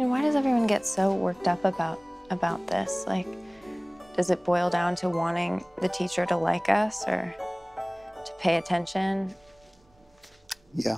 And why does everyone get so worked up about about this? Like, does it boil down to wanting the teacher to like us or to pay attention? Yeah.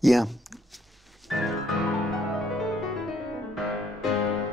Yeah.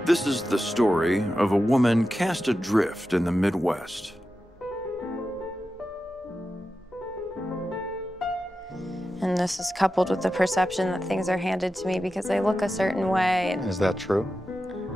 This is the story of a woman cast adrift in the Midwest. And this is coupled with the perception that things are handed to me because they look a certain way. Is that true?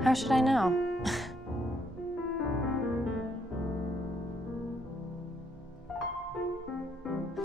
How should I know?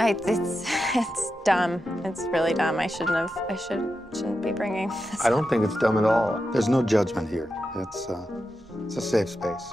I, it's it's dumb. It's really dumb. I shouldn't have. I should shouldn't be bringing this. I don't think it's dumb at all. There's no judgment here. It's, uh, it's a safe space.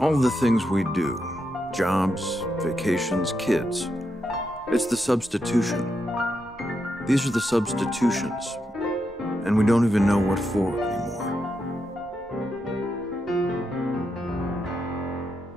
All the things we do jobs, vacations, kids it's the substitution. These are the substitutions, and we don't even know what for anymore.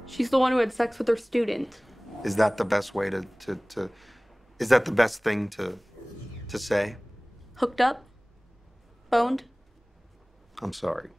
She's the one who had sex with her student. Is that the best way to, to, to is that the best thing to, to say? Hooked up? Boned? I'm sorry.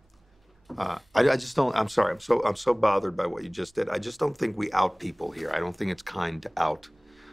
Uh, I, I just don't, I'm sorry, I'm so, I'm so bothered by what you just did. I just don't think we out people here. I don't think it's kind to out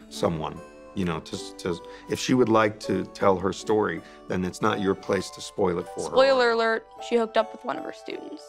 someone. You know, to, to, if she would like to tell her story, then it's not your place to spoil it for her. Spoiler alert, she hooked up with one of her students.